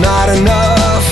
not enough.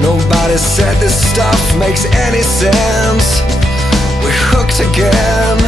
Nobody said this stuff makes any sense. We're hooked again.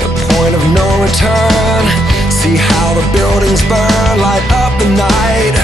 The point of no return. See how the buildings burn, light up the night.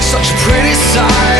Such a pretty sight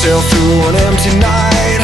Sail through an empty night.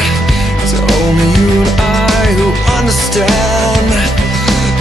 It's only you and I who understand.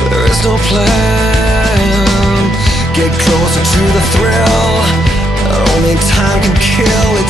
There is no plan. Get closer to the thrill. That only time can kill.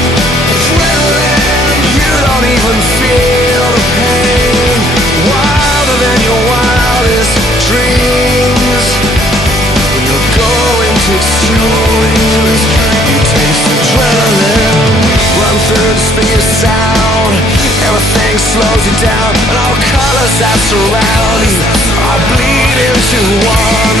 Slows you down, and all colors that surround you are bleed into one.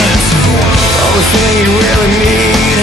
Only thing you really need,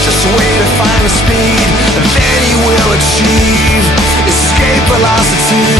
just a way to find the speed, and then you will achieve escape velocity.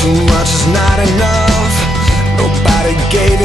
Too much is not enough. Nobody gave